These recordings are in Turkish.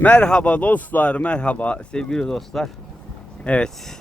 Merhaba dostlar, merhaba sevgili dostlar. Evet,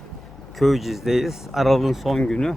Köyciz'deyiz. Aralık'ın son günü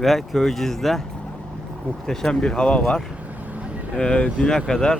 ve Köyciz'de muhteşem bir hava var. Ee, düne kadar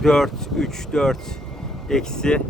e, 4, 3, 4 eksi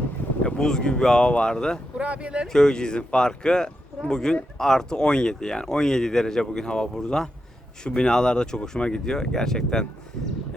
e, buz gibi bir hava vardı. Köyciz'in farkı bugün artı 17 yani 17 derece bugün hava burada. Şu binalarda çok hoşuma gidiyor. Gerçekten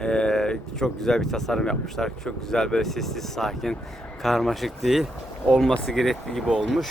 eee, çok güzel bir tasarım yapmışlar. Çok güzel böyle sessiz, sakin, karmaşık değil. Olması gerektiği gibi olmuş.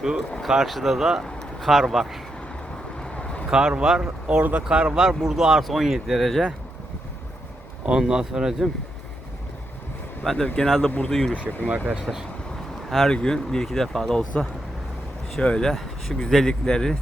Şu karşıda da kar var. Kar var. Orada kar var. Burada artı 17 derece. Ondan sonracım ben de genelde burada yürüyüş yapıyorum arkadaşlar. Her gün bir iki defa da olsa şöyle şu güzellikleri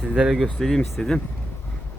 sizlere göstereyim istedim.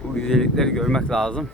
Bu güzellikleri görmek lazım.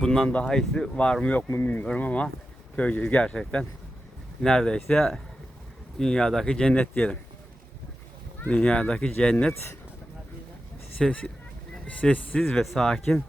Bundan daha iyisi var mı yok mu bilmiyorum ama Köyceğiz gerçekten neredeyse dünyadaki cennet diyelim. Dünyadaki cennet ses, sessiz ve sakin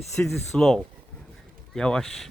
city slow yavaş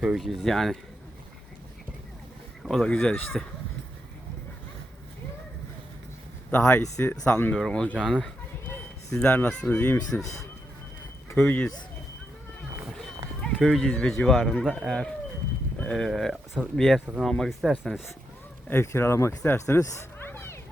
Köyceğiz yani. O da güzel işte. Daha iyisi sanmıyorum olacağını. Sizler nasılsınız? iyi misiniz? Köyceğiz. Köyceğiz ve civarında eğer e, bir yer satın almak isterseniz, ev kiralamak isterseniz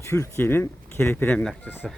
Türkiye'nin kelepir emlakçısı.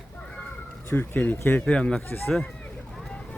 Türkiye'nin kelepir emlakçısı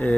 e,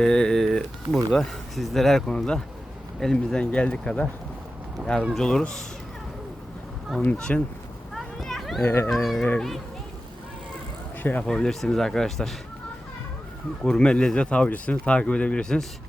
burada sizlere her konuda elimizden geldiği kadar yardımcı oluruz. Onun için eee, şey yapabilirsiniz arkadaşlar. Gurme lezzet avcısını takip edebilirsiniz.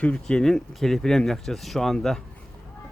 Türkiye'nin kelepir emlakçısı şu anda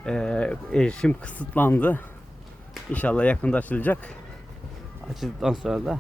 eee, erişim kısıtlandı. İnşallah yakında açılacak. Açıldıktan sonra da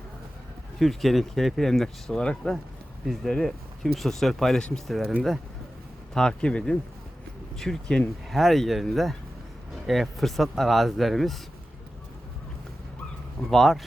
Türkiye'nin kelepir emlakçısı olarak da bizleri tüm sosyal paylaşım sitelerinde takip edin. Türkiye'nin her yerinde e, fırsat arazilerimiz var.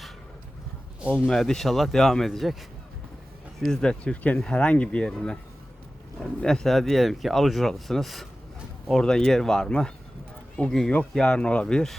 Olmaya da inşallah devam edecek. Siz de Türkiye'nin herhangi bir yerine mesela diyelim ki Alucuralısınız. Oradan yer var mı? Bugün yok, yarın olabilir.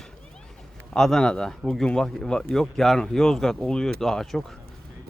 Adana'da bugün yok, yarın Yozgat oluyor daha çok.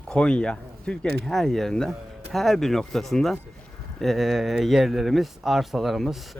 Konya, Türkiye'nin her yerinde, her bir noktasında eee, yerlerimiz, arsalarımız,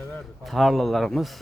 tarlalarımız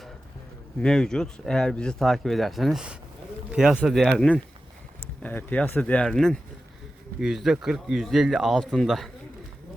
mevcut. Eğer bizi takip ederseniz piyasa değerinin e, piyasa değerinin yüzde 40 yüzde 50 altında.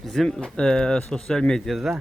Bizim e, sosyal medyada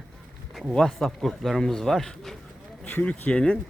WhatsApp gruplarımız var. Türkiye'nin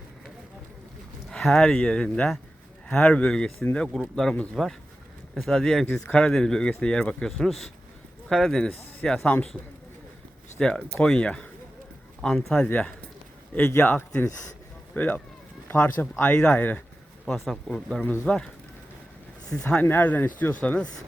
her yerinde, her bölgesinde gruplarımız var. Mesela diyelim ki siz Karadeniz bölgesinde yer bakıyorsunuz. Karadeniz, ya Samsun, işte Konya, Antalya, Ege, Akdeniz böyle parça ayrı ayrı WhatsApp gruplarımız var. Siz hani nereden istiyorsanız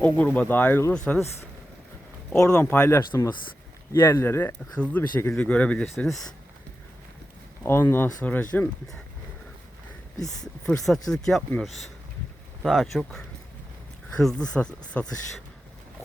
o gruba dahil olursanız oradan paylaştığımız yerleri hızlı bir şekilde görebilirsiniz. Ondan sonracığım biz fırsatçılık yapmıyoruz. Daha çok hızlı sat- satış.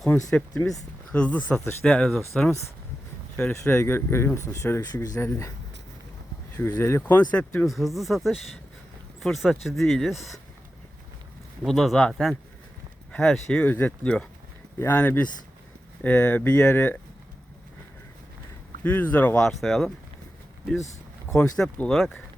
Konseptimiz hızlı satış değerli dostlarımız. Şöyle şuraya gör- görüyor musunuz? Şöyle şu güzelliği. Şu güzelliği. Konseptimiz hızlı satış. Fırsatçı değiliz. Bu da zaten her şeyi özetliyor. Yani biz eee, bir yeri 100 lira varsayalım. Biz konsept olarak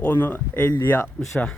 onu 50'ye 60'a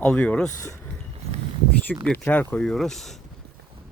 alıyoruz. Küçük bir koyuyoruz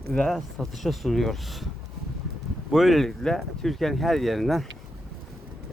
ve satışa sunuyoruz. Böylelikle Türkiye'nin her yerinden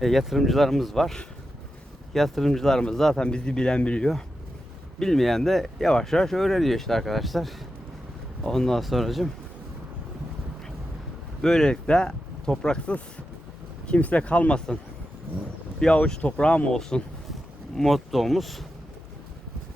e, yatırımcılarımız var. Yatırımcılarımız zaten bizi bilen biliyor. Bilmeyen de yavaş yavaş öğreniyor işte arkadaşlar. Ondan sonracım böylelikle topraksız kimse kalmasın. Bir avuç toprağım olsun mottomuz.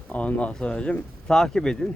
Ondan sonracım takip edin.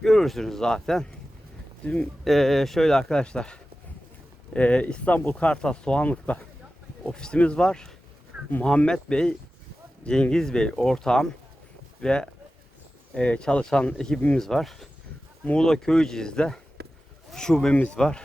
Görürsünüz zaten. Bizim eee, şöyle arkadaşlar eee, İstanbul Kartal Soğanlık'ta ofisimiz var. Muhammed Bey, Cengiz Bey ortağım ve eee, çalışan ekibimiz var. Muğla Köyceğiz'de şubemiz var.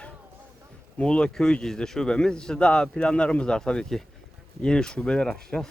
Muğla Köyceğiz'de şubemiz. İşte daha planlarımız var tabii ki. Yeni şubeler açacağız.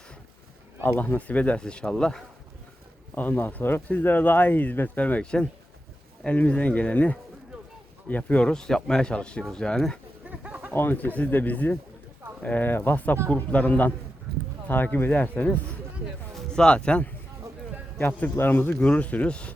Allah nasip ederse inşallah. Ondan sonra sizlere daha iyi hizmet vermek için elimizden geleni yapıyoruz. Yapmaya çalışıyoruz yani. Onun için siz de bizi eee, WhatsApp gruplarından takip ederseniz zaten yaptıklarımızı görürsünüz.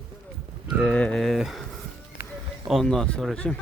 Eee ondan sonra için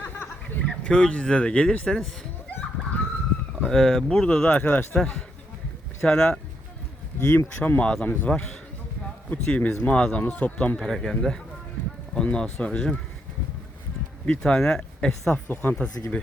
Köyceğiz'e de gelirseniz eee, burada da arkadaşlar bir tane giyim kuşam mağazamız var. Butiğimiz, mağazamız toplam perakende. Ondan sonracığım bir tane esnaf lokantası gibi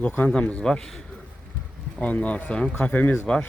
lokantamız var. Ondan sonra kafemiz var.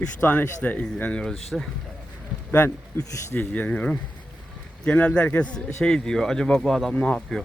Üç tane işle ilgileniyoruz işte. Ben üç işle ilgileniyorum. Genelde herkes şey diyor, acaba bu adam ne yapıyor?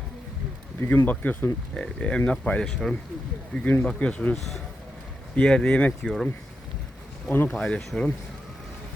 Bir gün bakıyorsun e, emlak paylaşıyorum. Bir gün bakıyorsunuz bir yerde yemek yiyorum. Onu paylaşıyorum.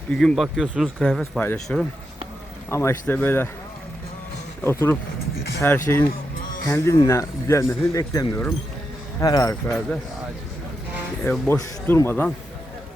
Bir gün bakıyorsunuz kıyafet paylaşıyorum. Ama işte böyle oturup her şeyin kendinle düzelmesini beklemiyorum. Her halükarda e, boş durmadan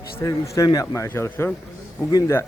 işte müşterimi yapmaya çalışıyorum. Bugün de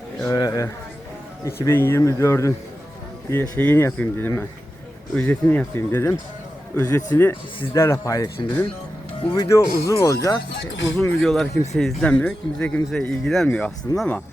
e, 2024'ün bir şeyini yapayım dedim ben. Özetini yapayım dedim. Özetini sizlerle paylaşayım dedim. Bu video uzun olacak. Uzun videolar kimse izlemiyor. Kimse kimse ilgilenmiyor aslında ama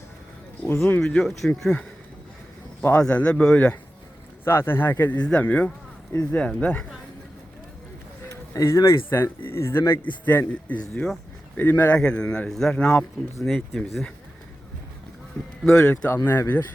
uzun video çünkü bazen de böyle. Zaten herkes izlemiyor. İzleyen de izlemek isteyen izlemek isteyen izliyor. Beni merak edenler izler. Ne yaptığımızı, ne ettiğimizi böylelikle anlayabilir.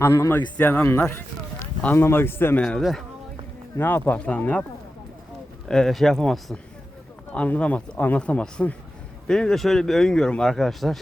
Anlamak isteyen anlar. Anlamak istemeyen de ne yaparsan yap eee, şey yapamazsın. Anlatamaz, anlatamazsın. Benim de şöyle bir öngörüm var arkadaşlar.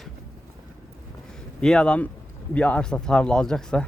Bir adam bir arsa tarla alacaksa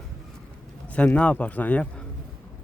sen ne yaparsan yap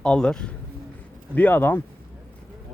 alır. Bir adam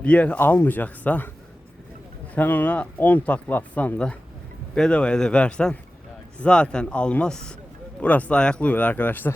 bir yer almayacaksa sen ona 10 takla atsan da bedavaya da versen zaten almaz. Burası da ayaklı yol arkadaşlar.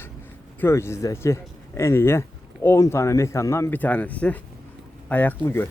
Köyceğiz'deki en iyi 10 tane mekandan bir tanesi Ayaklı Göl.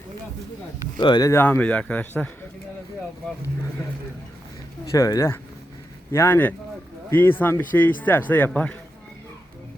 Böyle devam ediyor arkadaşlar. Şöyle. Yani bir insan bir şeyi isterse yapar.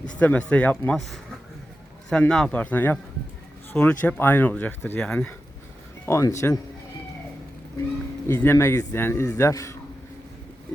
İstemezse yapmaz. Sen ne yaparsan yap. Sonuç hep aynı olacaktır yani. Onun için izlemek isteyen izler.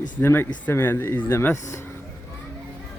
İzlemek istemeyen de izlemez.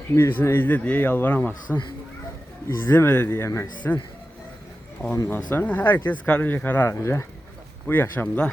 Birisine izle diye yalvaramazsın. İzleme de diyemezsin. Ondan sonra herkes karınca kararınca bu yaşamda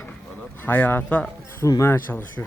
hayata sunmaya çalışıyor.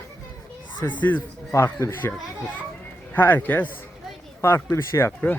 Siz farklı bir şey yapıyorsunuz. Herkes farklı bir şey yapıyor.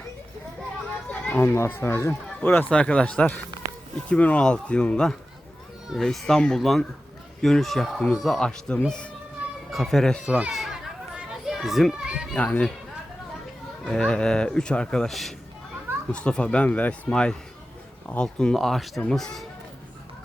Ondan sonra burası arkadaşlar 2016 yılında e, İstanbul'dan dönüş yaptığımızda açtığımız kafe restoran. Bizim yani e, üç arkadaş Mustafa ben ve İsmail Altun'la açtığımız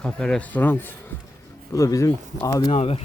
kafe restoran. Bu da bizim abi ne haber?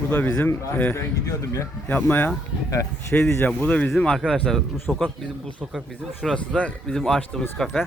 Bu da bizim e, Ben gidiyordum ya. yapmaya. Şey diyeceğim bu da bizim arkadaşlar bu sokak bizim bu sokak bizim şurası da bizim açtığımız kafe.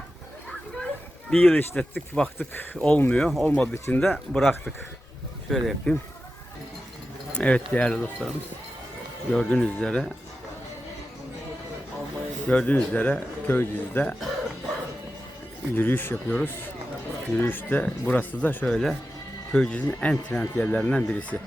Bir yıl işlettik baktık olmuyor. Olmadığı için de bıraktık. Şöyle yapayım. Evet değerli dostlarımız. Gördüğünüz üzere Gördüğünüz üzere Köyceğiz'de yürüyüş yapıyoruz. Yürüyüşte burası da şöyle Köyceğiz'in en trend yerlerinden birisi.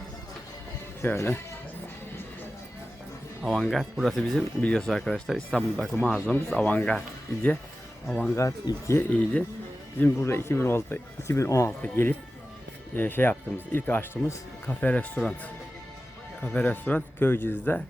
Şöyle. Avantgard. Burası bizim biliyorsunuz arkadaşlar İstanbul'daki mağazamız Avantgard idi. Avantgard ilki iyiydi. Bizim burada 2016 2016'da gelip e, şey yaptığımız, ilk açtığımız kafe restoran. Kafe restoran Köyceğiz'de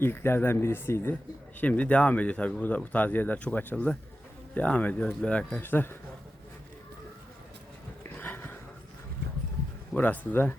ilklerden birisiydi. Şimdi devam ediyor tabii. Bu, da, bu tarz yerler çok açıldı. Devam ediyoruz böyle arkadaşlar. Burası da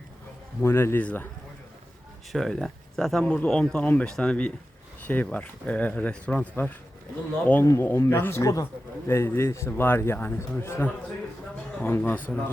Mona Lisa. Şöyle. Zaten burada 10 tane 15 tane bir şey var. E, restoran var. 10 mu 15 mi? Değil işte var yani sonuçta. Ondan sonra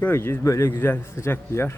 Köyceğiz böyle güzel sıcak bir yer.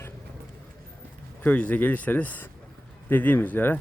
Köyceğiz'e gelirseniz dediğimiz üzere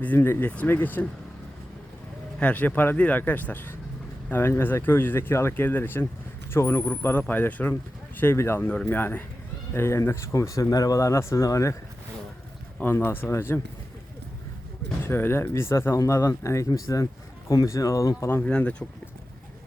bizimle iletişime geçin. Her şey para değil arkadaşlar. Yani ben mesela Köyceğiz'de kiralık evler için çoğunu gruplarda paylaşıyorum. Şey bile almıyorum yani. Ey emlakçı komisyon merhabalar nasılsınız yok? Ondan sonracım şöyle biz zaten onlardan hani kimseden komisyon alalım falan filan da çok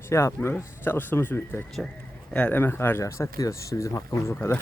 şey yapmıyoruz. Çalıştığımız müddetçe eğer emek harcarsak diyoruz işte bizim hakkımız o kadar.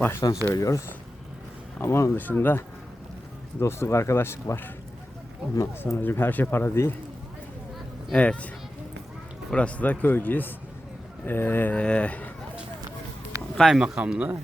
Baştan söylüyoruz. Ama onun dışında dostluk arkadaşlık var. Ondan sonracım her şey para değil. Evet. Burası da köyceğiz. Ee, kaymakamlı.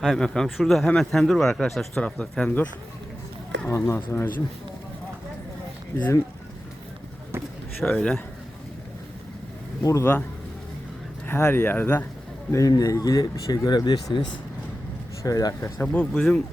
Kaymakam. Şurada hemen tendur var arkadaşlar şu tarafta tendur. Ondan sonracım bizim şöyle burada her yerde benimle ilgili bir şey görebilirsiniz. Şöyle arkadaşlar bu bizim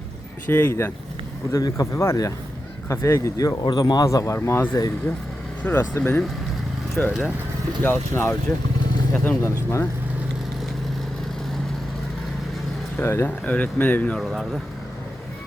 şeye giden burada bir kafe var ya kafeye gidiyor. Orada mağaza var. Mağazaya gidiyor. Şurası benim şöyle Yalçın Avcı yatırım danışmanı. Şöyle öğretmen evinin oralarda.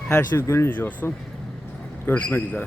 Her şey gönlünce olsun. Görüşmek üzere.